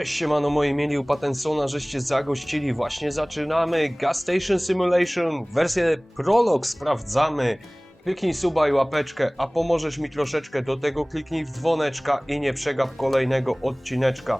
Cześć, siemano moi mieli u Patensona, żeście zagościli. Właśnie zaczynamy Gas Station Simulation, wersję Prolog sprawdzamy. Kliknij suba i łapeczkę, a pomożesz mi troszeczkę, do tego kliknij w dzwoneczka i nie przegap kolejnego odcineczka.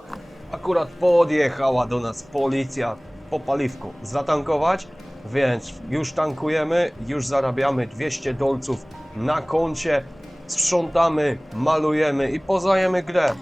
Akurat podjechała do nas policja po paliwku. Zatankować? Więc już tankujemy, już zarabiamy 200 dolców na koncie. Sprzątamy, malujemy i pozajemy grę.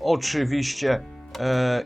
Oczywiście,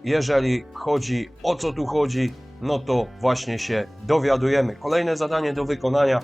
jeżeli chodzi o co tu chodzi, no to właśnie się dowiadujemy. Kolejne zadanie do wykonania e,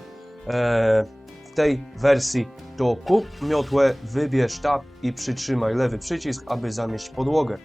w tej wersji to kup miotłę, wybierz tab i przytrzymaj lewy przycisk, aby zamieść podłogę.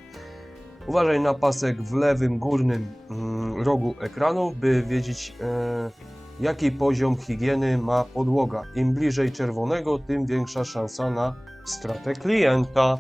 Uważaj na pasek w lewym górnym mm, rogu ekranu, by wiedzieć e, jaki poziom higieny ma podłoga. Im bliżej czerwonego, tym większa szansa na stratę klienta.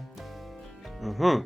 Mhm.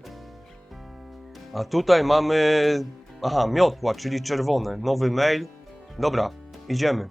A tutaj mamy. Aha, miotła, czyli czerwone. Nowy mail. Dobra, idziemy.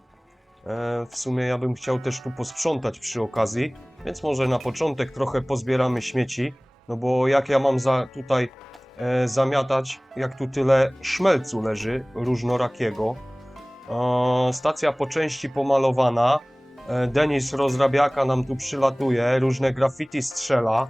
E, w sumie ja bym chciał też tu posprzątać przy okazji, więc może na początek trochę pozbieramy śmieci. No bo jak ja mam za, tutaj e, zamiatać, jak tu tyle szmelcu leży różnorakiego. E, stacja po części pomalowana. E, Denis Rozrabiaka nam tu przylatuje, różne graffiti strzela.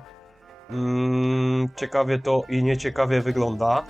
Mm, ciekawie to i nieciekawie wygląda.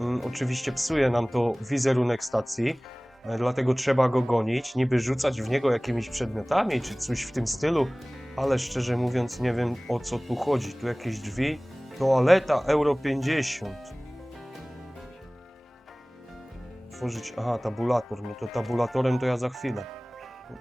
Mm, oczywiście psuje nam to wizerunek stacji, e, dlatego trzeba go gonić, niby rzucać w niego jakimiś przedmiotami czy coś w tym stylu, ale szczerze mówiąc nie wiem o co tu chodzi. Tu jakieś drzwi, toaleta Euro 50. Tworzyć, aha, tabulator, no to tabulatorem to ja za chwilę.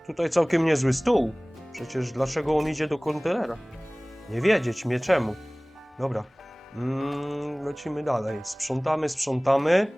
Tutaj całkiem niezły stół. Przecież dlaczego on idzie do kontenera? Nie wiedzieć mnie czemu. Dobra. Mm, lecimy dalej. Sprzątamy, sprzątamy.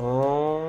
O,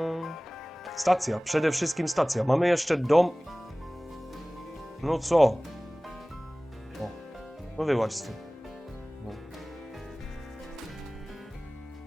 stacja, przede wszystkim stacja. Mamy jeszcze dom. No co? O, no wyłaź tym. No.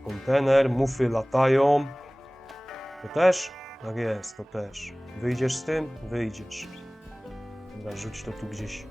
Kontener, mufy latają. To też? Tak jest, to też. Wyjdziesz z tym? Wyjdziesz. Dobra, rzuć to tu gdzieś.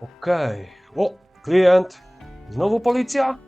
Okej. O, klient. Znowu policja?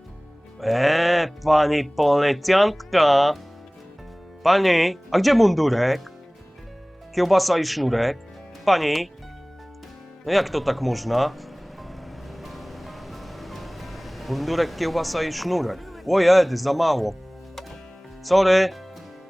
Eee, pani policjantka. Pani, a gdzie mundurek? Kiełbasa i sznurek. Pani. No jak to tak można? Mundurek, kiełbasa i sznurek. O jedy, za mało. Sorry.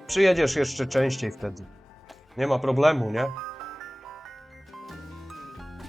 Przyjedziesz jeszcze częściej wtedy. Nie ma problemu, nie?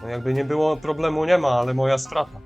No jakby nie było, problemu nie ma, ale moja strata.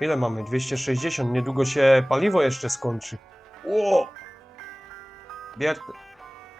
Ile mamy? 260. Niedługo się paliwo jeszcze skończy. Ło! Bier...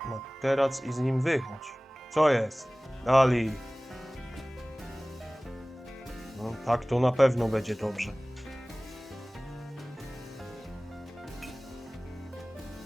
Materac i z nim wychodź. Co jest? Dali. No tak to na pewno będzie dobrze.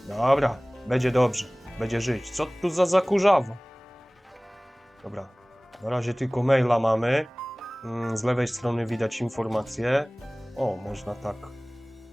Dobra, będzie dobrze. Będzie żyć. Co tu za zakurzawa? Dobra, na razie tylko maila mamy. Mm, Z lewej strony widać informacje. O, można tak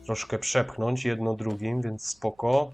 troszkę przepchnąć jedno drugim, więc spoko.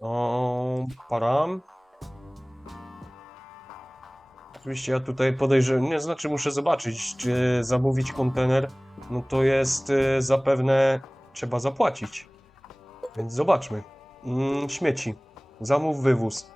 O, param. Oczywiście ja tutaj podejrzewam, nie, znaczy muszę zobaczyć, czy zamówić kontener, no to jest y, zapewne trzeba zapłacić. Więc zobaczmy. Mm, śmieci. Zamów wywóz.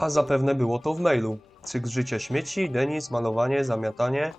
A zapewne było to w mailu. Cykl życia śmieci, Denis, malowanie, zamiatanie.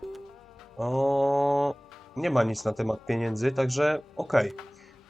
O, nie ma nic na temat pieniędzy, także okej.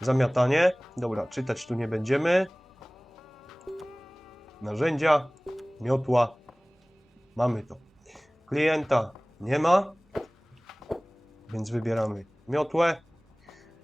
Zamiatanie. Dobra, czytać tu nie będziemy. Narzędzia, miotła. Mamy to. Klienta nie ma, więc wybieramy miotłę.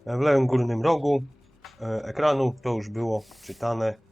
W lewym górnym rogu e, ekranu to już było czytane.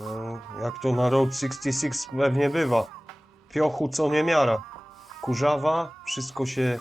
No, jak to na Road 66 pewnie bywa. piochu co niemiara. Kurzawa, wszystko się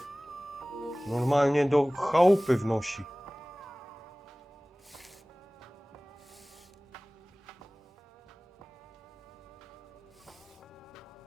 normalnie do chałupy wnosi.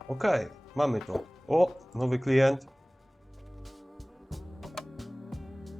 Okej, mamy to. O, nowy klient.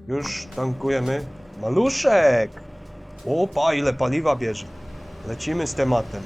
Już tankujemy. Maluszek! Opa, ile paliwa bierze. Lecimy z tematem.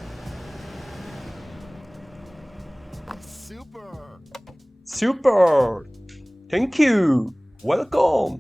Super! Super! Thank you! Welcome!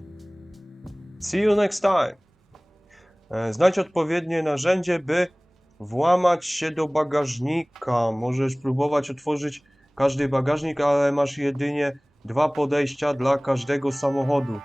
See you next time. E, Znajdź odpowiednie narzędzie, by włamać się do bagażnika. Możesz próbować otworzyć każdy bagażnik, ale masz jedynie dwa podejścia dla każdego samochodu.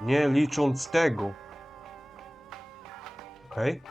Nie licząc tego. Okej.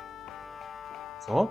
Co?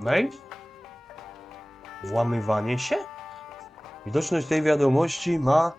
Mail? Włamywanie się? Widoczność tej wiadomości ma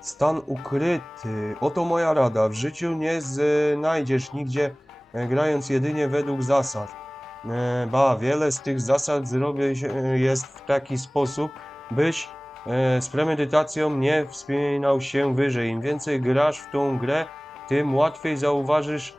stan ukryty. Oto moja rada. W życiu nie znajdziesz nigdzie, e, grając jedynie według zasad. E, Ba, wiele z tych zasad zrobię e, jest w taki sposób, byś z premedytacją nie wspinał się wyżej. Im więcej grasz w tą grę, tym łatwiej zauważysz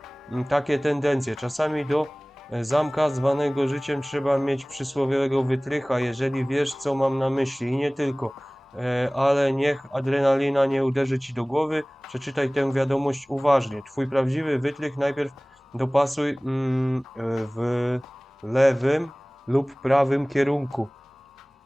takie tendencje. Czasami do e, zamka zwanego życiem trzeba mieć przysłowiowego wytrycha, jeżeli wiesz, co mam na myśli. I nie tylko. E, Ale niech adrenalina nie uderzy ci do głowy. Przeczytaj tę wiadomość uważnie. Twój prawdziwy wytrych najpierw dopasuj mm, e, w lewym lub prawym kierunku.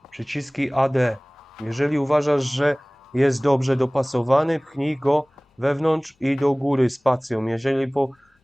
Przyciski AD. Jeżeli uważasz, że jest dobrze dopasowany, pchnij go wewnątrz i do góry spacją. Jeżeli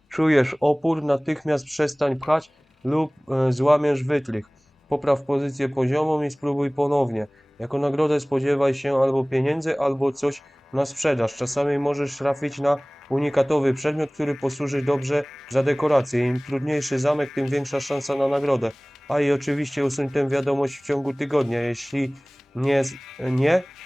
poczujesz opór, natychmiast przestań pchać lub e, złamiesz wytrych. Popraw pozycję poziomą i spróbuj ponownie. Jako nagrodę spodziewaj się albo pieniędzy, albo coś na sprzedaż. Czasami możesz trafić na unikatowy przedmiot, który posłuży dobrze za dekorację. Im trudniejszy zamek, tym większa szansa na nagrodę. A i oczywiście usuń tę wiadomość w ciągu tygodnia. Jeśli nie, nie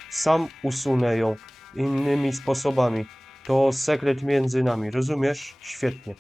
sam usunę ją innymi sposobami. To sekret między nami. Rozumiesz? Świetnie.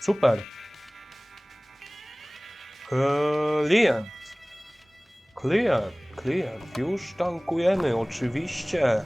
Super. Klient. Klient, klient. Już tankujemy, oczywiście.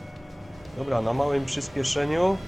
Dobra, na małym przyspieszeniu.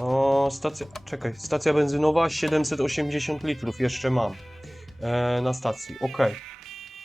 O, stacja. Czekaj, stacja benzynowa 780 litrów jeszcze mam. E, na stacji, ok.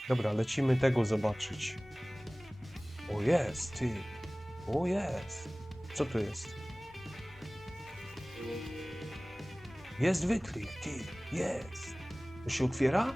Dobra, lecimy tego zobaczyć. O jest, ty. O jest. Co to jest? Jest wytrych, ty. Jest. To się otwiera?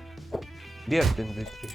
Bierz ten wytrych.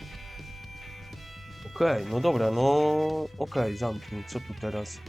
Okej, no dobra, no okej, zamknij. Co tu teraz?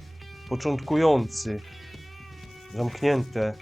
Początkujący. Zamknięte.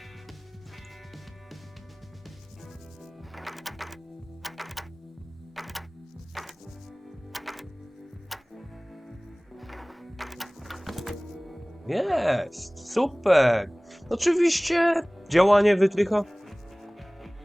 Super! Oczywiście działanie wytrycha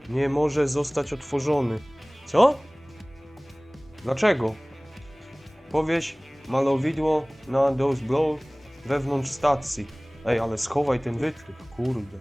nie może zostać otworzony. Co? Dlaczego? Powieś malowidło na those blow wewnątrz stacji. Ej, ale schowaj ten wytrych, kurde.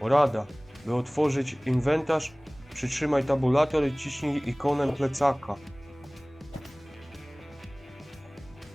Porada. By otworzyć inwentarz, przytrzymaj tabulator i ciśnij ikonę plecaka.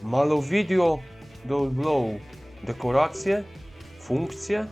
Malovideo do blow. Dekoracje? Funkcje?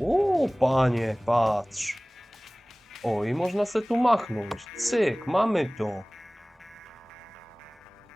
O, panie, patrz. O, i można se tu machnąć. Cyk, mamy to.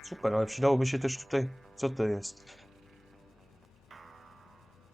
Super, ale przydałoby się też tutaj... Co to jest?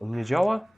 On nie działa?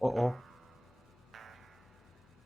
O, o.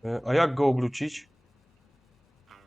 E, A jak go obrócić?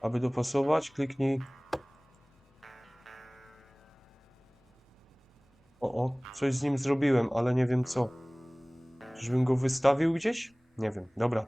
Aby dopasować, kliknij. O, o, coś z nim zrobiłem, ale nie wiem co. Czyżbym go wystawił gdzieś? Nie wiem, dobra.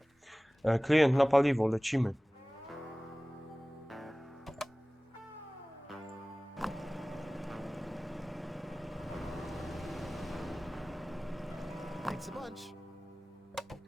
E, Klient na paliwo, lecimy.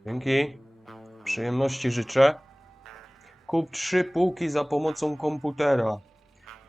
Dzięki. Przyjemności życzę. Kup trzy półki za pomocą komputera.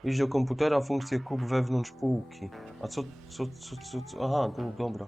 Idź do komputera, funkcję kup wewnątrz półki. A co, co, co, co, co? Aha, tu, dobra.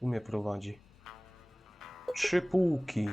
Tu mnie prowadzi. Trzy półki.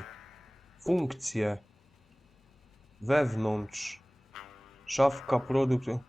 Funkcje. Wewnątrz. Szafka produktów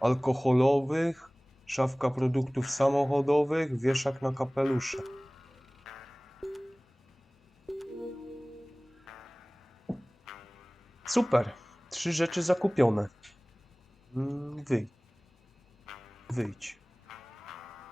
alkoholowych. Szafka produktów samochodowych. Wieszak na kapelusze. Super. Trzy rzeczy zakupione. Mm, Wyjdź. Wyjdź.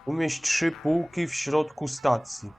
Umieść trzy półki w środku stacji.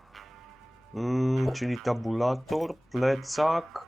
Mm, czyli tabulator, plecak.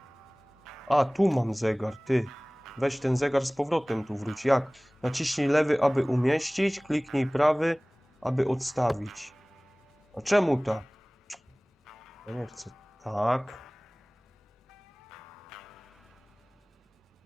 A, tu mam zegar, ty. Weź ten zegar z powrotem tu wróć. Jak? Naciśnij lewy, aby umieścić, kliknij prawy, aby odstawić. A czemu tak? Ja nie chcę. Tak.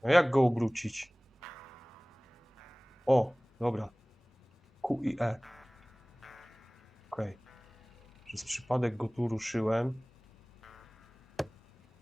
A jak go obrócić? O, dobra. Q i E. Okej. Przez przypadek go tu ruszyłem.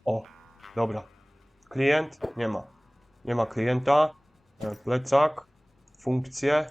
O, dobra. Klient? Nie ma. Nie ma klienta. E, Plecak. Funkcje.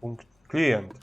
Funk klient.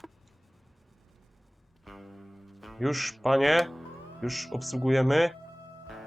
Już, panie. Już obsługujemy.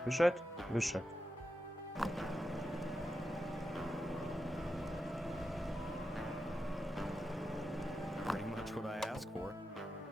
Wyszedł? Wyszedł.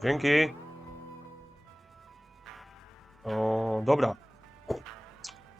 Dzięki. O, dobra.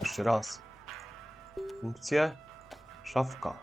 Jeszcze raz. Funkcje. Szafka.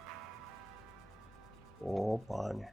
O, panie.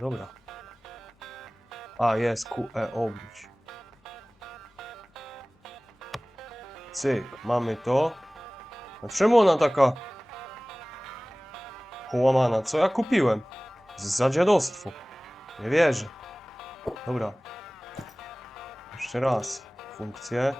Dobra. A, jest QE obróć. Cyk, mamy to. A czemu ona taka połamana? Co ja kupiłem? Za dziadostwo. Nie wierzę. Dobra. Jeszcze raz. Funkcje.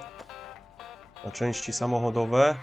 Na części samochodowe.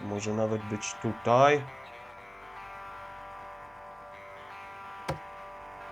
Może nawet być tutaj.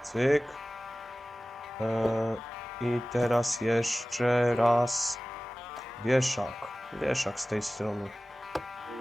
Cyk. Eee, I teraz jeszcze raz wieszak. Wieszak z tej strony.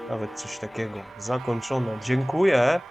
Nawet coś takiego. Zakończone. Dziękuję.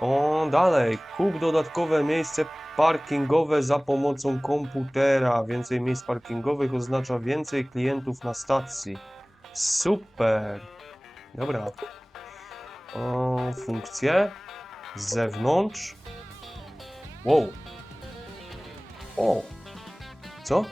O, dalej. Kup dodatkowe miejsce parkingowe za pomocą komputera. Więcej miejsc parkingowych oznacza więcej klientów na stacji. Super. Dobra. O, funkcje. Z zewnątrz. Wow. O. Co?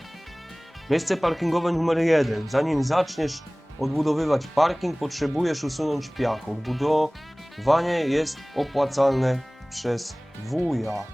Miejsce parkingowe numer jeden. Zanim zaczniesz odbudowywać parking, potrzebujesz usunąć piach. Odbudowanie jest opłacalne przez wuja.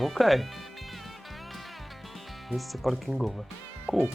No okej. Miejsce parkingowe. Kup.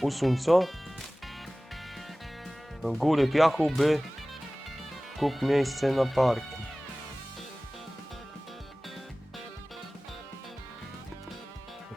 Usuń co? Góry piachu, by kup miejsce na parking.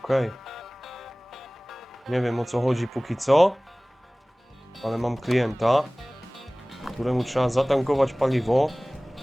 Okej. Nie wiem o co chodzi póki co, ale mam klienta, któremu trzeba zatankować paliwo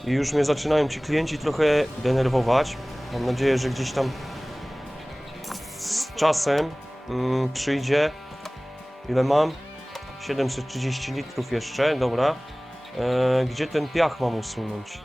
i już mnie zaczynają ci klienci trochę denerwować. Mam nadzieję, że gdzieś tam z czasem mm, przyjdzie. Ile mam? 730 litrów jeszcze, dobra. E, gdzie ten piach mam usunąć?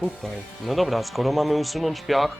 Tutaj. No dobra, skoro mamy usunąć piach,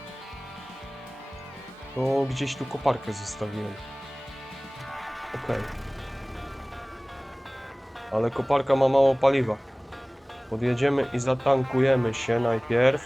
to gdzieś tu koparkę zostawiłem. Okej. Ale koparka ma mało paliwa. Podjedziemy i zatankujemy się najpierw.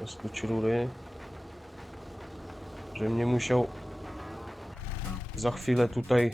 Rozkuć rury. Żebym nie musiał za chwilę tutaj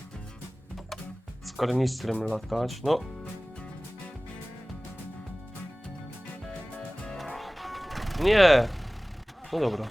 z karnistrem latać. No. Nie! No dobra.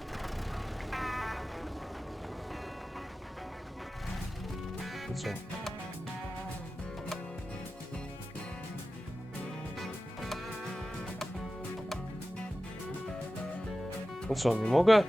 O co, nie mogę?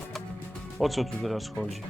O co tu teraz chodzi?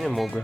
Nie mogę.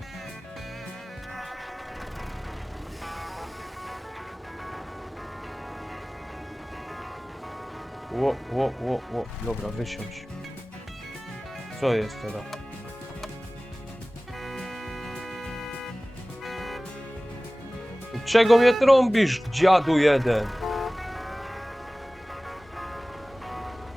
Ło, ło, ło, ło. Dobra, wysiądź. Co jest teraz? Czego mnie trąbisz, dziadu jeden?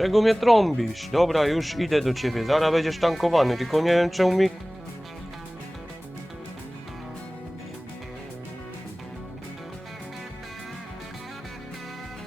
Czego mnie trąbisz? Dobra, już idę do ciebie, zaraz będziesz tankowany, tylko nie wiem czemu mi...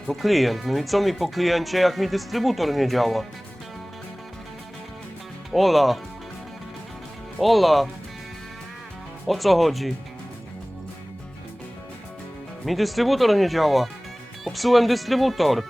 No klient, no i co mi po kliencie, jak mi dystrybutor nie działa? Ola! Ola! O co chodzi? Mi dystrybutor nie działa. Popsułem dystrybutor.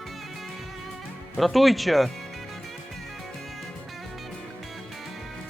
Ratujcie!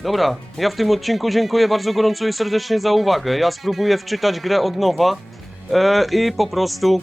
Dobra, ja w tym odcinku dziękuję bardzo gorąco i serdecznie za uwagę. Ja spróbuję wczytać grę od nowa e, i po prostu,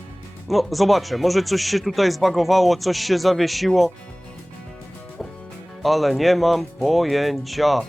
no zobaczę, może coś się tutaj zbagowało, coś się zawiesiło, ale nie mam pojęcia.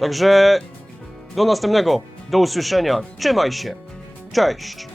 Także do następnego, do usłyszenia, trzymaj się, cześć!